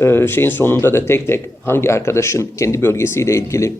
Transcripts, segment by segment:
Ee, şeyin sonunda da tek tek hangi arkadaşın kendi bölgesiyle ilgili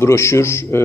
broşür, e,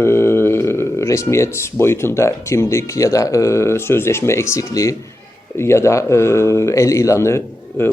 resmiyet boyutunda kimlik ya da e, sözleşme eksikliği ya da e, el ilanı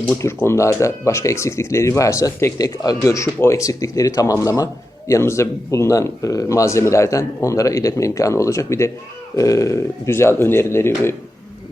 bu tür konularda başka eksiklikleri varsa tek tek görüşüp o eksiklikleri tamamlama yanımızda bulunan malzemelerden onlara iletme imkanı olacak. Bir de güzel önerileri ve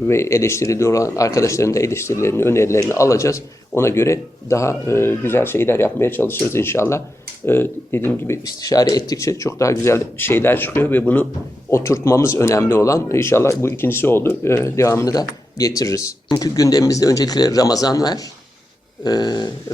ve eleştirili olan arkadaşların da eleştirilerini, önerilerini alacağız. Ona göre daha e, güzel şeyler yapmaya çalışırız inşallah. E, dediğim gibi istişare ettikçe çok daha güzel şeyler çıkıyor ve bunu oturtmamız önemli olan inşallah bu ikincisi oldu. E, devamını da getiririz. Çünkü gündemimizde öncelikle Ramazan var.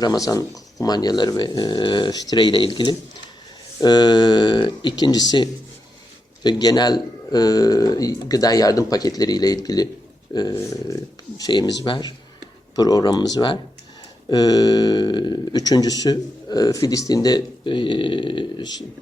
Ramazan kumanyaları ve e, fitre ile ilgili. E, ikincisi genel gıda yardım paketleri ile ilgili e, şeyimiz var, programımız var. E, üçüncüsü e, Filistin'de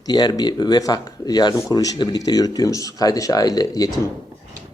diğer bir vefak yardım kuruluşuyla birlikte yürüttüğümüz kardeş aile, yetim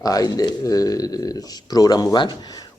aile programı var.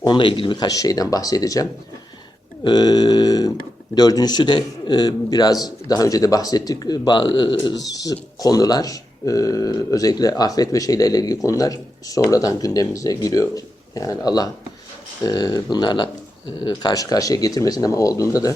Onunla ilgili birkaç şeyden bahsedeceğim. Dördüncüsü de biraz daha önce de bahsettik bazı konular e, özellikle afet ve şeylerle ilgili konular sonradan gündemimize giriyor. Yani Allah e, bunlarla e, karşı karşıya getirmesin ama olduğunda da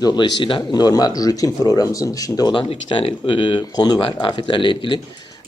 dolayısıyla normal rutin programımızın dışında olan iki tane e, konu var afetlerle ilgili.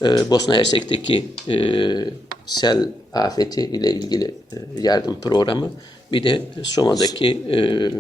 E, Bosna Hersek'teki e, sel afeti ile ilgili e, yardım programı bir de Soma'daki e, e,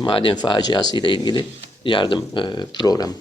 maden faciası ile ilgili yardım e, programı.